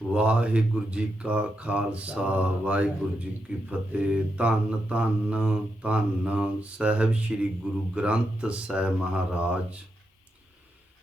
ਵਾਹਿਗੁਰੂ ਜੀ ਕਾ ਖਾਲਸਾ, ਵਾਹਿਗੁਰੂ ਜੀ ਕੀ ਫਤਿਹ। ਧੰਨ ਧੰਨ ਧੰਨ ਸਹਿਬ ਸ੍ਰੀ ਗੁਰੂ ਗ੍ਰੰਥ ਸਾਹਿਬ ਮਹਾਰਾਜ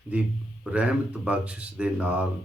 ਦੀ ਰਹਿਮਤ ਬਖਸ਼ਿਸ਼ ਦੇ ਨਾਲ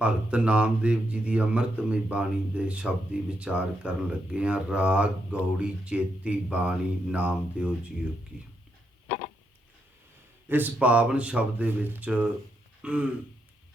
ਭਗਤ ਨਾਮਦੇਵ ਜੀ ਦੀ ਅੰਮ੍ਰਿਤਮਈ ਬਾਣੀ ਦੇ ਸ਼ਬਦੀ ਵਿਚਾਰ ਕਰਨ ਲੱਗੇ ਆ ਰਾਗ, ਗੌੜੀ, ਚੇਤੀ ਬਾਣੀ ਨਾਮਦੇਵ ਜੀ ਕੀ। ਇਸ ਪਾਵਨ ਸ਼ਬਦ ਦੇ ਵਿੱਚ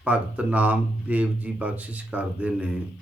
ਭਗਤ ਨਾਮਦੇਵ ਜੀ ਬਖਸ਼ਿਸ਼ ਕਰਦੇ ਨੇ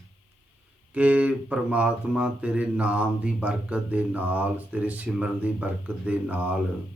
ਕਿ ਪ੍ਰਮਾਤਮਾ ਤੇਰੇ ਨਾਮ ਦੀ ਬਰਕਤ ਦੇ ਨਾਲ, ਤੇਰੇ ਸਿਮਰਨ ਦੀ ਬਰਕਤ ਦੇ ਨਾਲ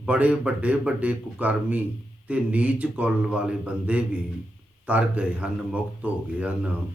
ਬੜੇ ਵੱਡੇ ਵੱਡੇ ਕੁਕਰਮੀ ਤੇ ਨੀਚ ਕੁੱਲ ਵਾਲੇ ਬੰਦੇ ਵੀ ਤਰ ਗਏ ਹਨ, ਮੁਕਤ ਹੋ ਗਏ ਹਨ।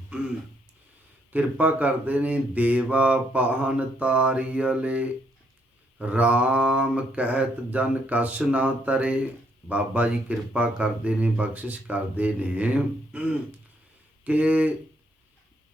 ਕਿਰਪਾ ਕਰਦੇ ਨੇ ਦੇਵਾ ਪਾਹਨ ਤਾਰੀਅਲੇ RAM ਕਹਿਤ ਜਨ ਕਛ ਨਾ ਤਰੇ। ਬਾਬਾ ਜੀ ਕਿਰਪਾ ਕਰਦੇ ਨੇ ਬਖਸ਼ਿਸ਼ ਕਰਦੇ ਨੇ ਕਿ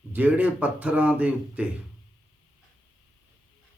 ਜਿਹੜੇ ਪੱਥਰਾਂ ਦੇ ਉੱਤੇ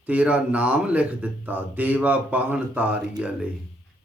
ਤੇਰਾ ਨਾਮ ਲਿਖ ਦਿੱਤਾ ਦੇਵਾ ਪਾਹਣ ਤਾਰੀ ਵਾਲੇ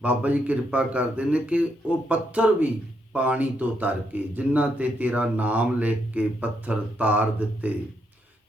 ਬਾਬਾ ਜੀ ਕਿਰਪਾ ਕਰਦੇ ਨੇ ਕਿ ਉਹ ਪੱਥਰ ਵੀ ਪਾਣੀ ਤੋਂ ਤਰ ਕੇ ਜਿਨ੍ਹਾਂ ਤੇ ਤੇਰਾ ਨਾਮ ਲਿਖ ਕੇ ਪੱਥਰ ਤਾਰ ਦਿੱਤੇ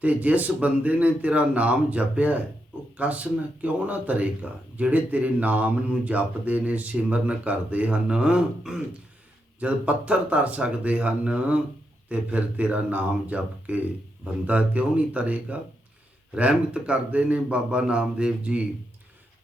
ਤੇ ਜਿਸ ਬੰਦੇ ਨੇ ਤੇਰਾ ਨਾਮ ਜਪਿਆ ਹੈ, ਉਹ ਕਸ ਕਿਉਂ ਨਾ ਤਰੇਗਾ? ਜਿਹੜੇ ਤੇਰੇ ਨਾਮ ਨੂੰ ਜਪਦੇ ਨੇ, ਸਿਮਰਨ ਕਰਦੇ ਹਨ, ਜਦ ਪੱਥਰ ਤਰ ਸਕਦੇ ਹਨ, ਤੇ ਫਿਰ ਤੇਰਾ ਨਾਮ ਜਪ ਕੇ ਬੰਦਾ ਕਿਉਂ ਨਹੀਂ ਤਰੇਗਾ? ਰਹਿਮਤ ਕਰਦੇ ਨੇ ਬਾਬਾ ਨਾਮਦੇਵ ਜੀ।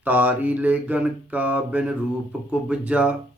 ਤਾਰੀ ਲੈ ਗਨਕਾ ਬਿਨ ਰੂਪ ਕੁਬਜਾ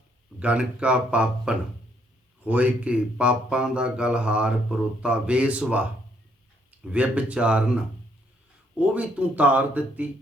ਗਨਕਾ ਪਾਪਨ। ਹੋਏ ਕਿ ਪਾਪਾਂ ਦਾ ਗਲਹਾਰ ਪਰੋਤਾ ਵੇਸਵਾ, ਵਿਭਚਾਰਨ। ਉਹ ਵੀ ਤੂੰ ਤਾਰ ਦਿੱਤੀ।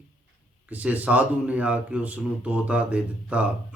ਕਿਸੇ ਸਾਧੂ ਨੇ ਆ ਕੇ ਉਸ ਨੂੰ ਤੋਤਾ ਦੇ ਦਿੱਤਾ।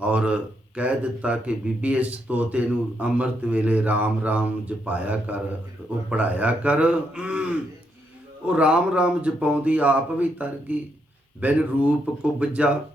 ਔਰ ਕਹਿ ਦਿੱਤਾ ਕਿ, ਬੀਬੀ, ਇਸ ਤੋਤੇ ਨੂੰ ਅੰਮ੍ਰਿਤ ਵੇਲੇ RAM RAM ਜਪਾਇਆ ਕਰ, ਉਹ ਪੜਾਇਆ ਕਰ। ਉਹ RAM RAM ਜਪਾਉਂਦੀ ਆਪ ਵੀ ਤਰ ਗਈ। ਬਿਨ ਰੂਪ ਕੁਬਜਾ,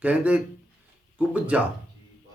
ਕਹਿੰਦੇ, ਕੁਬਜਾ,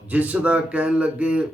ਜਿਸ ਦਾ ਕਹਿਣ ਲੱਗੇ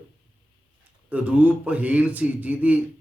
ਰੂਪਹੀਨ ਸੀ, ਜਿਹਦੀ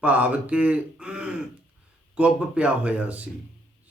ਭਾਵ ਕਿ ਕੁੱਬ ਪਿਆ ਹੋਇਆ ਸੀ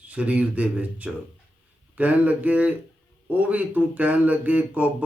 ਸਰੀਰ ਦੇ ਵਿੱਚ। ਕਹਿਣ ਲੱਗੇ, ਉਹ ਵੀ ਤੂੰ ਕਹਿਣ ਲੱਗੇ, ਕੁੱਬ,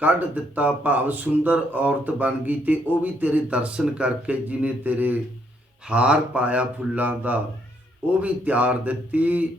ਕੱਢ ਦਿੱਤਾ, ਭਾਵ ਸੁੰਦਰ ਔਰਤ ਬਣ ਗਈ ਤੇ ਉਹ ਵੀ ਤੇਰੇ ਦਰਸ਼ਨ ਕਰਕੇ ਜਿਹਨੇ ਤੇਰੇ ਹਾਰ ਪਾਇਆ ਫੁੱਲਾਂ ਦਾ, ਉਹ ਵੀ ਤਿਆਰ ਦਿੱਤੀ।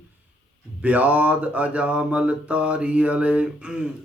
ਬਿਆਦ ਅਜਾਮਲ ਤਾਰੀ ਵਾਲੇ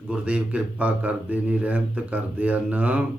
ਗੁਰਦੇਵ ਕਿਰਪਾ ਕਰਦੇ ਨੇ, ਰਹਿਮਤ ਕਰਦੇ ਹਨ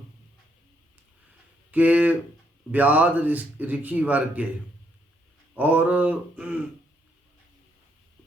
ਕਿ ਬਿਆਦ ਰਿਖੀ ਵਰਗੇ ਔਰ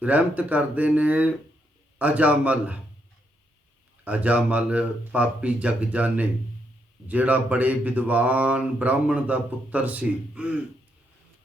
ਰਹਿਮਤ ਕਰਦੇ ਨੇ ਅਜਾਮਲ। ਅਜਾਮਲ ਪਾਪੀ ਜਗ ਜਾਣੇ ਜਿਹੜਾ ਬੜੇ ਵਿਦਵਾਨ ਬ੍ਰਾਹਮਣ ਦਾ ਪੁੱਤਰ ਸੀ।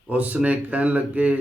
ਉਸ ਨੇ ਕਹਿਣ ਲੱਗੇ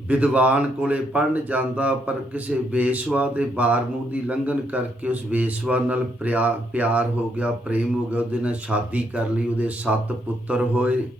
ਵਿਦਵਾਨ ਕੋਲੇ ਪੜਨ ਜਾਂਦਾ, ਪਰ ਕਿਸੇ ਵੇਸ਼ਵਾ ਦੇ ਬਾਰ ਨੂੰ ਦੀ ਲੰਘਣ ਕਰਕੇ ਉਸ ਵੇਸ਼ਵਾ ਨਾਲ ਪ੍ਰਿਆ- ਪਿਆਰ ਹੋ ਗਿਆ, ਪ੍ਰੇਮ ਹੋ ਗਿਆ, ਉਹਦੇ ਨਾਲ ਸ਼ਾਦੀ ਕਰ ਲਈ, ਉਹਦੇ ਸੱਤ ਪੁੱਤਰ ਹੋਏ।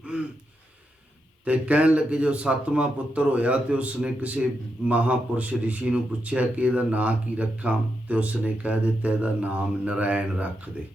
ਤੇ ਕਹਿਣ ਲੱਗੇ, ਜੋ ਸੱਤਵਾਂ ਪੁੱਤਰ ਹੋਇਆ ਤੇ ਉਸਨੇ ਕਿਸੇ ਮਹਾਪੁਰਸ਼ ਰਿਸ਼ੀ ਨੂੰ ਪੁੱਛਿਆ ਕਿ ਇਹਦਾ ਨਾਂ ਕੀ ਰੱਖਾਂ? ਤੇ ਉਸਨੇ ਕਹਿ ਦਿੱਤਾ, ਇਹਦਾ ਨਾਮ ਨਰਾਇਣ ਰੱਖ ਦੇ।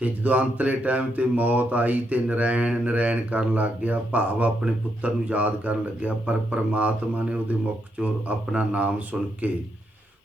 ਤੇ ਜਦੋਂ ਅੰਤਲੇ ਟਾਈਮ ਤੇ ਮੌਤ ਆਈ ਤੇ ਨਰਾਇਣ ਨਰਾਇਣ ਕਰਨ ਲੱਗ ਗਿਆ, ਭਾਵ ਆਪਣੇ ਪੁੱਤਰ ਨੂੰ ਯਾਦ ਕਰਨ ਲੱਗਿਆ, ਪਰ ਪ੍ਰਮਾਤਮਾ ਨੇ ਉਹਦੇ ਮੁਖ ਚੋਂ ਆਪਣਾ ਨਾਮ ਸੁਣ ਕੇ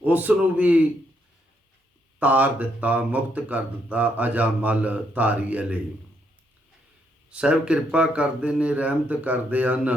ਉਸ ਨੂੰ ਵੀ ਤਾਰ ਦਿੱਤਾ, ਮੁਕਤ ਕਰ ਦਿੱਤਾ, ਅਜਾ ਅਜਾਮਲ ਤਾਰੀ ਅਲੇ। ਸਹਿਬ ਕਿਰਪਾ ਕਰਦੇ ਨੇ, ਰਹਿਮਤ ਕਰਦੇ ਹਨ।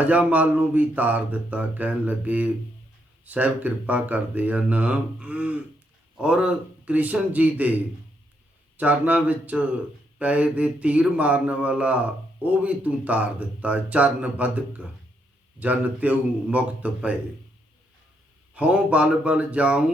ਅਜਾਮਲ ਨੂੰ ਵੀ ਤਾਰ ਦਿੱਤਾ, ਕਹਿਣ ਲੱਗੇ, ਸਹਿਬ ਕਿਰਪਾ ਕਰਦੇ ਹਨ। ਔਰ ਕ੍ਰਿਸ਼ਨ ਜੀ ਦੇ ਚਰਨਾਂ ਵਿੱਚ ਪਏ ਦੇ ਤੀਰ ਮਾਰਨ ਵਾਲਾ ਉਹ ਵੀ ਤੂੰ ਤਾਰ ਦਿੱਤਾ, ਚਰਨ ਬਦਕ, ਜਨ ਤਿਉ ਮੁਕਤ ਪਏ। ਹਉ ਬਲ ਬਲ ਜਾਉ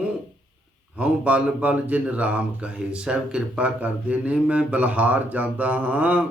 ਹਉ ਬਲ ਬਲ ਜਿਨ ਰਾਮ ਕਹੇ। ਸਹਿਬ ਕਿਰਪਾ ਕਰਦੇ ਨੇ, ਮੈਂ ਬਲਹਾਰ ਜਾਂਦਾ ਹਾਂ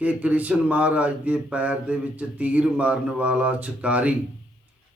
ਕਿ ਕ੍ਰਿਸ਼ਨ ਮਹਾਰਾਜ ਦੇ ਪੈਰ ਦੇ ਵਿੱਚ ਤੀਰ ਮਾਰਨ ਵਾਲਾ ਛਕਾਰੀ,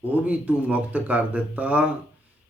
ਉਹ ਵੀ ਤੂੰ ਮੁਕਤ ਕਰ ਦਿੱਤਾ।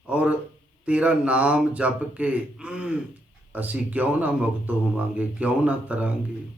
ਔਰ ਤੇਰਾ ਨਾਮ ਜਪ ਕੇ ਅਸੀਂ ਕਿਉਂ ਨਾ ਮੁਕਤ ਹੋਵਾਂਗੇ ਕਿਉਂ ਨਾ ਤਰਾਂਗੇ?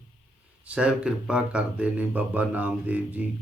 ਸਹਿਬ ਕਿਰਪਾ ਕਰਦੇ ਨੇ ਬਾਬਾ ਨਾਮਦੇਵ ਜੀ।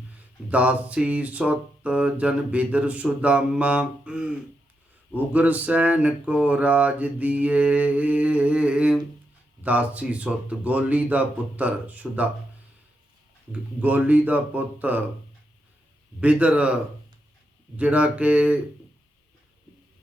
ਦਾਸੀ ਸੁਤ ਜਨ ਬਿਦਰ ਸੁਦਾਮਾ। ਉਗਰ ਸੈਨ ਕੋ ਰਾਜ ਦੀਏ। ਦਾਸੀ ਸੁਤ ਗੋਲੀ ਦਾ ਪੁੱਤਰ ਸੁਦਾ ਗੋਲੀ ਦਾ ਪੁੱਤ ਬਿਦਰ ਜਿਹੜਾ ਕਿ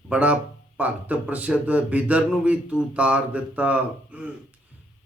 ਬੜਾ ਭਗਤ ਪ੍ਰਸਿੱਧ ਹੋਇਆ ਬਿਦਰ ਨੂੰ ਵੀ ਤੂੰ ਤਾਰ ਦਿੱਤਾ,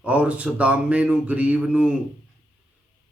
ਔਰ ਸੁਦਾਮੇ ਨੂੰ, ਗਰੀਬ ਨੂੰ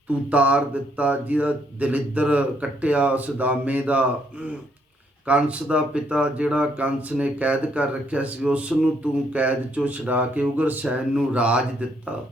ਤੂੰ ਤਾਰ ਦਿੱਤਾ, ਜਿਹਦਾ ਦਲਿੱਦਰ ਕੱਟਿਆ ਸੁਦਾਮੇ ਦਾ। ਕੰਸ ਦਾ ਪਿਤਾ ਜਿਹੜਾ ਕੰਸ ਨੇ ਕੈਦ ਕਰ ਰੱਖਿਆ ਸੀ, ਉਸ ਨੂੰ ਤੂੰ ਕੈਦ ਚੋਂ ਛਡਾ ਕੇ ਉਗਰਸੈਨ ਨੂੰ ਰਾਜ ਦਿੱਤਾ।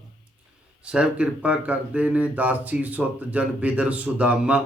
ਸਹਿਬ ਕਿਰਪਾ ਕਰਦੇ ਨੇ ਦਾਸੀ ਸੁਤ ਜਨ ਬਿਦਰ ਸੁਦਾਮਾ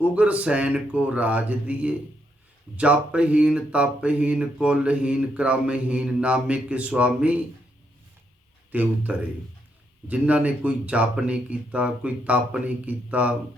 ਉਗਰਸੈਨ ਕੋ ਰਾਜ ਦੀਏ। ਜਪਹੀਨ, ਤਪਹੀਨ, ਕੁਲਹੀਨ, ਕ੍ਰਮਹੀਨ ਨਾਮੇ ਕੇ ਸੁਆਮੀ ਤੇ ਉਤਰੇ। ਜਿਨ੍ਹਾਂ ਨੇ ਕੋਈ ਜਪ ਨਹੀਂ ਕੀਤਾ, ਕੋਈ ਤਪ ਨਹੀਂ ਕੀਤਾ,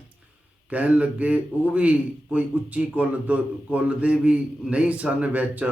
ਕਹਿਣ ਲੱਗੇ, ਉਹ ਵੀ ਕੋਈ ਉੱਚੀ ਕੁੱਲ ਦੋ- ਕੁੱਲ ਦੇ ਵੀ ਨਹੀਂ ਸਨ ਵਿੱਚ,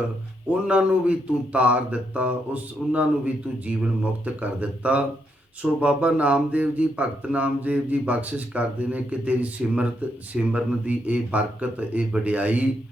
ਉਹਨਾਂ ਨੂੰ ਵੀ ਤੂੰ ਤਾਰ ਦਿੱਤਾ, ਉਸ, ਉਹਨਾਂ ਨੂੰ ਵੀ ਤੂੰ ਜੀਵਨ ਮੁਕਤ ਕਰ ਦਿੱਤਾ। ਸੋ ਬਾਬਾ ਨਾਮਦੇਵ ਜੀ, ਭਗਤ ਨਾਮਦੇਵ ਜੀ ਬਖਸ਼ਿਸ਼ ਕਰਦੇ ਨੇ ਕਿ ਤੇਰੀ ਸਿਮਰਤ, ਸਿਮਰਨ ਦੀ ਇਹ ਬਰਕਤ, ਇਹ ਵਡਿਆਈ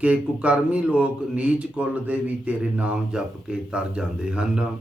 ਕਿ ਕੁਕਰਮੀ ਲੋਕ ਨੀਚ ਕੁੱਲ ਦੇ ਵੀ ਤੇਰੇ ਨਾਮ ਜਪ ਕੇ ਤਰ ਜਾਂਦੇ ਹਨ।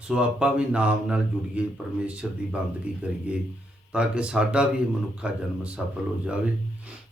ਸੋ ਆਪਾਂ ਵੀ ਨਾਮ ਨਾਲ ਜੁੜੀਏ, ਪਰਮੇਸ਼ਰ ਦੀ ਬੰਦਗੀ ਕਰੀਏ ਤਾਂ ਕਿ ਸਾਡਾ ਵੀ ਇਹ ਮਨੁੱਖਾ ਜਨਮ ਸਫਲ ਹੋ ਜਾਵੇ।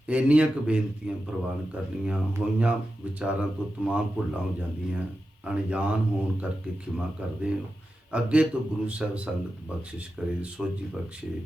ਇੰਨੀਆਂ ਕੁ ਬੇਨਤੀਆਂ ਪ੍ਰਵਾਨ ਕਰਨੀਆਂ, ਹੋਈਆਂ ਵਿਚਾਰਾਂ ਤੋਂ ਤਮਾਮ ਭੁੱਲਾਂ ਹੋ ਜਾਂਦੀਆਂ, ਅਣਜਾਣ ਹੋਣ ਕਰਕੇ ਖਿਮਾ ਕਰਦੇ ਹੋ। ਅੱਗੇ ਤੋਂ ਗੁਰੂ ਸਾਹਿਬ ਸੰਗਤ ਬਖਸ਼ਿਸ਼ ਕਰੇ, ਸੋਝੀ ਬਖਸ਼ੇ,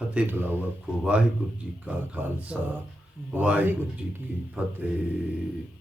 ਫਤਿਹ ਬੁਲਾਓ ਆਖੋ, ਵਾਹਿਗੁਰੂ ਜੀ ਕਾ ਖਾਲਸਾ। ਵਾਹਿਗੁਰੂ ਜੀ ਕੀ ਫਤਿਹ।